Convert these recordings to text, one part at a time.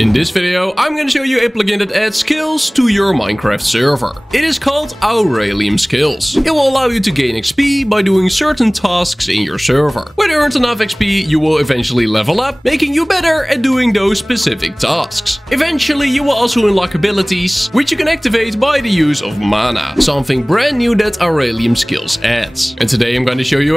In this video, I'm gonna show you a plugin that adds skills to your Minecraft server. It is called Aurelium Skills. It will allow you to gain XP by doing certain tasks in your server. When you earn enough XP, you will eventually level up, making you better at doing those specific tasks. Eventually, you will also unlock abilities, which you can activate by the use of mana, something brand new that Aurelium Skills adds. And today I'm gonna show you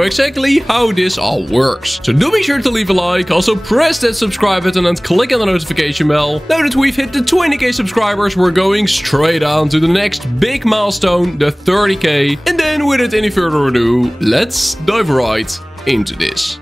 exactly how this all works. So do be sure to leave a like, also press that subscribe button and click on the notification bell now that we've hit the 20k subscribers, we're going straight on to the next big milestone, the 30k. And then without any further ado, let's dive right into this.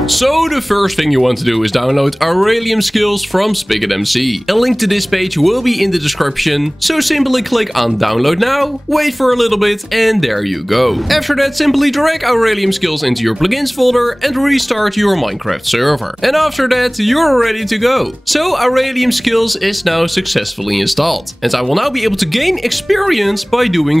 So the first thing you want to do is download Aurelium Skills from Spigot MC. A link to this page will be in the description, so simply click on download now, wait for a little bit and there you go. After that simply drag Aurelium Skills into your plugins folder and restart your Minecraft server. And after that you're ready to go. So Aurelium Skills is now successfully installed and I will now be able to gain experience by doing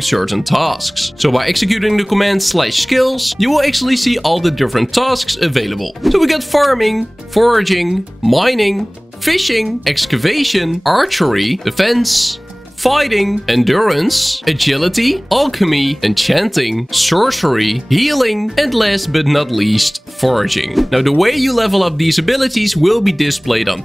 certain tasks. So by executing the command slash skills you will actually see all the different tasks available. So we got farming, foraging, mining, fishing, excavation, archery, defense, fighting, endurance, agility, alchemy, enchanting, sorcery, healing, and last but not least, forging. Now the way you level up these abilities will be displayed on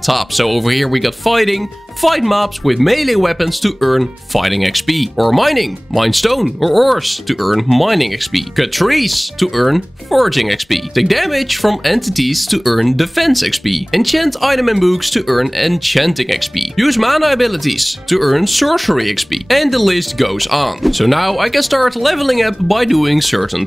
top. So over here we got fighting, fight mobs with melee weapons to earn fighting XP. Or mining, mine stone or ores to earn mining XP. Cut trees to earn foraging XP. Take damage from entities to earn defense XP. Enchant item and books to earn enchanting XP. Use mana abilities to earn sorcery XP. And the list goes on. So now I can start leveling up by doing certain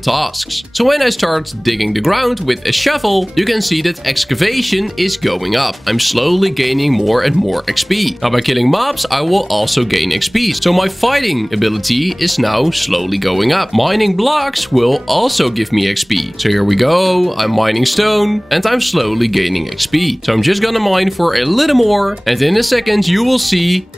tasks. So when I start digging the ground with a shovel, you can see that excavation is going up. I'm slowly gaining more and more XP. Now by killing mobs, I will also gain XP. So my fighting ability is now slowly going up. Mining blocks will also give me XP. So here we go. I'm mining stone and I'm slowly gaining XP. So I'm just gonna mine for a little more. And in a second, you will see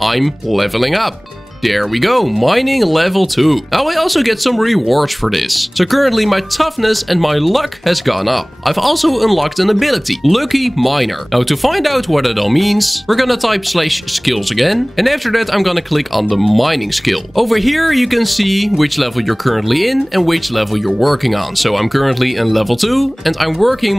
I'm leveling up. There we go, mining level 2. Now I also get some rewards for this. So currently my toughness and my luck has gone up. I've also unlocked an ability, Lucky Miner. Now to find out what it all means, we're gonna type slash skills again. And after that I'm gonna click on the mining skill. Over here you can see which level you're currently in and which level you're working on. So I'm currently in level 2 and I'm working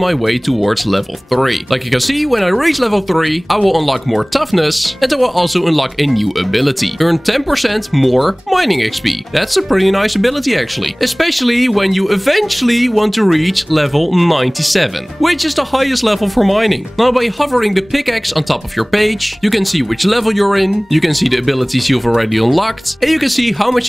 my way towards level 3. Like you can see, when I reach level 3, I will unlock more toughness and I will also unlock a new ability. Earn 10% percent more mining XP. That's a pretty nice ability actually, especially when you eventually want to reach level 97, which is the highest level for mining. Now by hovering the pickaxe on top of your page, you can see which level you're in, you can see the abilities you've already unlocked, and you can see how much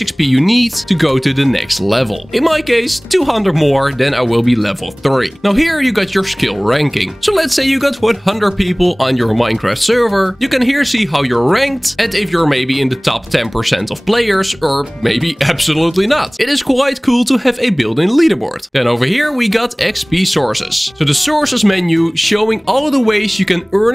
XP you need to go to the next level. In my case, 200 more, then I will be level 3. Now here you got your skill ranking. So let's say you got 100 people on your Minecraft server, you can here see how you're ranked and if you're maybe in the top 10% 10% of players, or maybe absolutely not. It is quite cool to have a built-in leaderboard. Then over here we got XP sources. So the sources menu showing all of the ways you can earn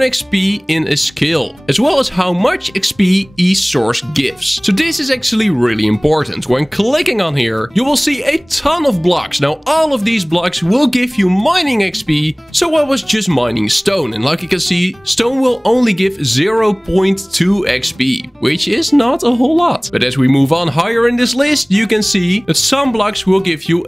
XP in a skill, as well as how much XP each source gives. So this is actually really important. When clicking on here, you will see a ton of blocks. Now all of these blocks will give you mining XP, so I was just mining stone. And like you can see, stone will only give 0.2 XP, which is not a whole lot. But as we move on higher in this list, you can see that some blocks will give you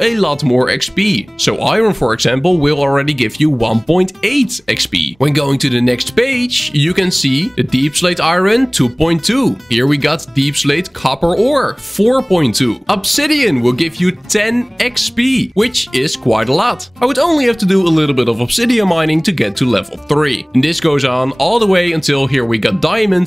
a lot more XP. So iron, for example, will already give you 1.8 XP. When going to the next page, you can see the deepslate iron 2.2. Here we got deepslate copper ore 4.2. Obsidian will give you 10 XP, which is quite a lot. I would only have to do a little bit of obsidian mining to get to level 3. And this goes on all the way until here we got diamond,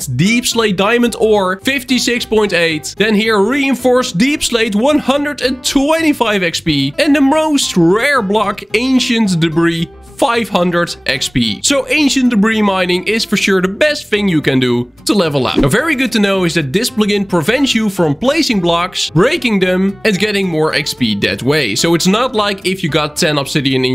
deepslate diamond ore 56 6.8. Then here reinforced deepslate 125 XP. And the most rare block ancient debris 500 XP. So ancient debris mining is for sure the best thing you can do to level up. Now very good to know is that this plugin prevents you from placing blocks, breaking them and getting more XP that way. So it's not like if you got 10 obsidian in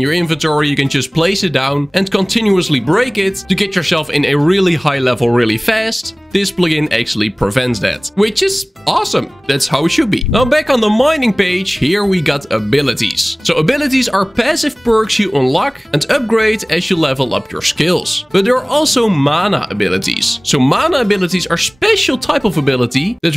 your inventory, you can just place it down and continuously break it to get yourself in a really high level really fast. This plugin actually prevents that, which is awesome. That's how it should be. Now back on the mining page, here we got abilities. So abilities are passive perks you unlock and upgrade as you level up your skills. But there are also mana abilities. So mana abilities are special type of ability that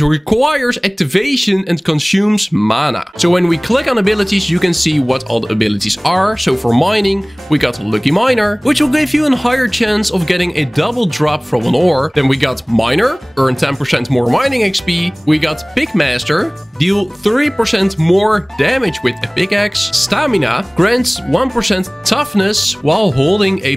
requires activation and consumes mana. So when we click on abilities, you can see what all the abilities are. So for mining, we got Lucky Miner, which will give you a higher chance of getting a double drop from an ore. Then we got Miner, earn 10% more mining XP. We got Pickmaster, deal 3% more damage with a pickaxe. Stamina grants 1% toughness while holding a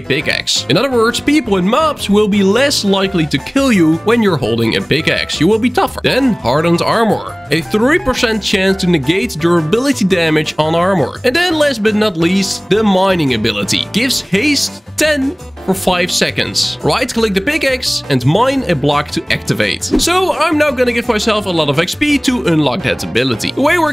pickaxe. In other words, people and mobs will be less likely to kill you when you're holding a pickaxe. You will be tougher. Then hardened armor. A 3% chance to negate durability damage on armor. And then last but not least, the mining ability. Gives haste 10 for 5 seconds. Right click the pickaxe and mine a block to activate. So I'm now gonna give myself a lot of XP to unlock that ability. The way we're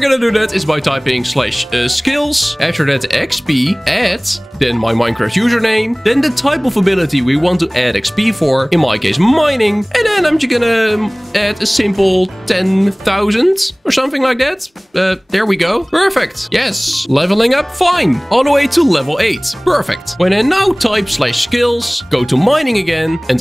gonna do that is by typing slash uh, skills. After that XP, add, then my Minecraft username, then the type of ability we want to add XP for, in my case mining, and then I'm just gonna add a simple 10,000 or something like that. Uh, there we go. Perfect. Yes, leveling up fine. All the way to level 8. Perfect. When I now type slash skills, go to mining again, and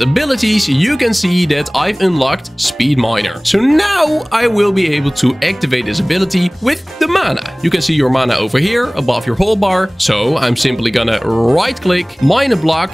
abilities, you can see that I've unlocked Speed Miner. So now I will be able to activate this ability with the mana. You can see your mana over here above your hotbar. So I'm simply gonna right click, mine a block,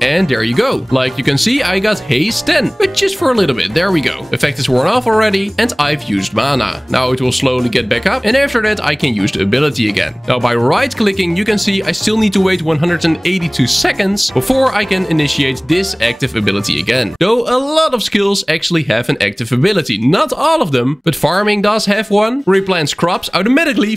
and there you go. Like you can see, I got haste 10, but just for a little bit. There we go. Effect is worn off already, and I've used mana. Now it will slowly get back up, and after that, I can use the ability again. Now by right-clicking, you can see I still need to wait 182 seconds before I can initiate this active ability again. Though a lot of skills actually have an active ability. Not all of them, but farming does have one. Replants crops automatically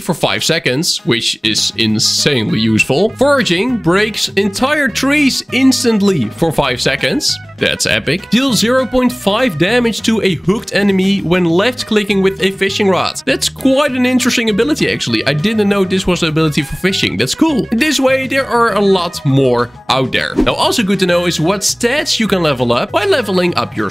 for 5 seconds, which is insanely useful. Foraging breaks entire trees instantly instantly for 5 seconds. That's epic. Deal 0.5 damage to a hooked enemy when left clicking with a fishing rod. That's quite an interesting ability actually. I didn't know this was the ability for fishing. That's cool. This way there are a lot more out there. Now also good to know is what stats you can level up by leveling up your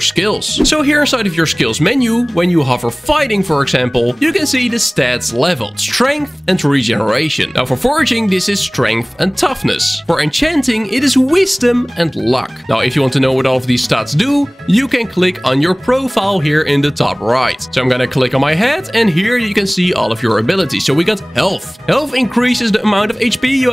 skills. So here inside of your skills menu, when you hover fighting for example, you can see the stats leveled. Strength and regeneration. Now for foraging this is strength and toughness. For enchanting it is wisdom and luck. Now if you want to know what all of these stats do, you can click on your profile here in the top right. So I'm gonna click on my head and here you can see all of your abilities. So we got health. Health increases the amount of HP you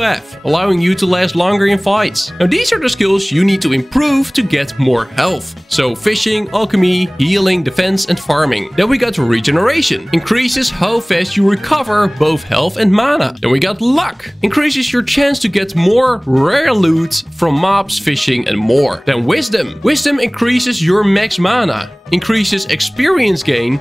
have, allowing you to last longer in fights. Now these are the skills you need to improve to get more health. So fishing, alchemy, healing, defense and farming. Then we got regeneration. Increases how fast you recover both health and mana. Then we got luck. Increases your chance to get more rare loot from mobs, fishing and more. Then wisdom. Wisdom increases your max mana, increases experience gain,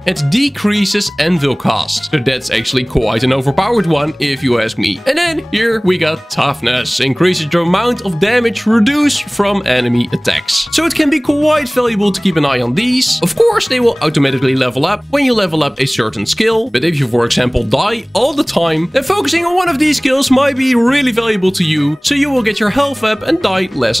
and decreases anvil cost. So that's actually quite an overpowered one, if you ask me. And then here we got toughness, increases the amount of damage reduced from enemy attacks. So it can be quite valuable to keep an eye on these. Of course, they will automatically level up when you level up a certain skill. But if you, for example, die all the time, then focusing on one of these skills might be really valuable to you, so you will get your health up and die less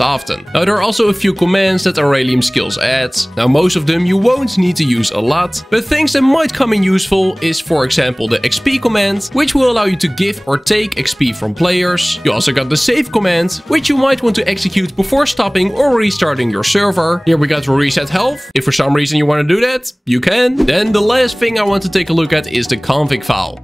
often. Now, there are also a few commands that Aurelium skills add. Now, most of them you won't need to use a lot, but things that might come in useful is for example the XP command, which will allow you to give or take XP from players. You also got the save command, which you might want to execute before stopping or restarting your server. Here we got reset health. If for some reason you want to do that, you can. Then the last thing I want to take a look at is the config file.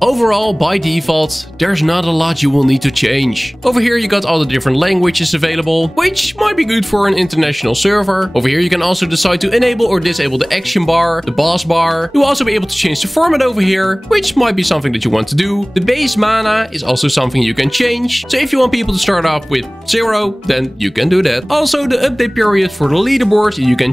Overall, by default, there's not a lot you will need to change. Over here you got all the different languages available, which might be good for an international server. Over here you can also decide to enable or disable the action bar, the boss bar. You will also be able to change the format over here, which might be something that you want to do. The base mana is also something you can change. So if you want people to start off with zero, then you can do that. Also, the update period for the leaderboard you can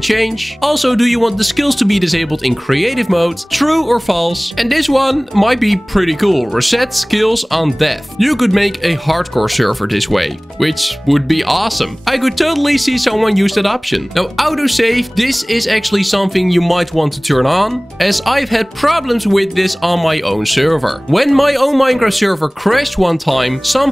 change. Also, do you want the skills to be disabled in creative mode, true or false? And this one might be pretty cool. Reset skills on death. You could make a hardcore server this way, which would be awesome. I could totally see someone use that option. Now, autosave, this is actually something something you might want to turn on, as I've had problems with this on my own server. When my own Minecraft server crashed one time, some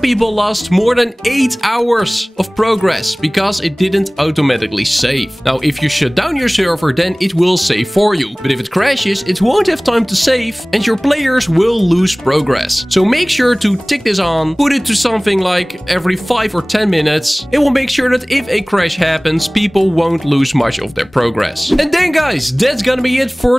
people lost more than 8 hours of progress because it didn't automatically save. Now, if you shut down your server, then it will save for you. But if it crashes, it won't have time to save and your players will lose progress. So make sure to tick this on, put it to something like every 5 or 10 minutes. It will make sure that if a crash happens, people won't lose much of their progress. And then guys, that's gonna be it for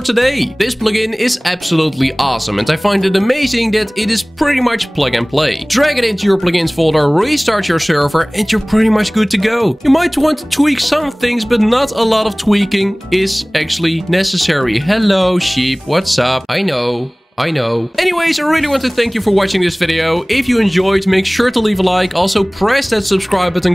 today. This plugin is absolutely awesome and I find it amazing that it is pretty much plug and play. Drag it into your plugins folder, restart your server and you're pretty much good to go. You might want to tweak some things, but not a lot of tweaking is actually necessary. Hello sheep, what's up? I know. I know. Anyways, I really want to thank you for watching this video. If you enjoyed, make sure to leave a like. Also, press that subscribe button,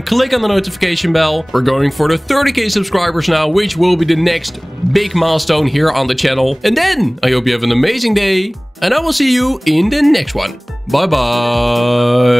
click on the notification bell. We're going for the 30k subscribers now, which will be the next big milestone here on the channel. And then, I hope you have an amazing day. And I will see you in the next one. Bye bye.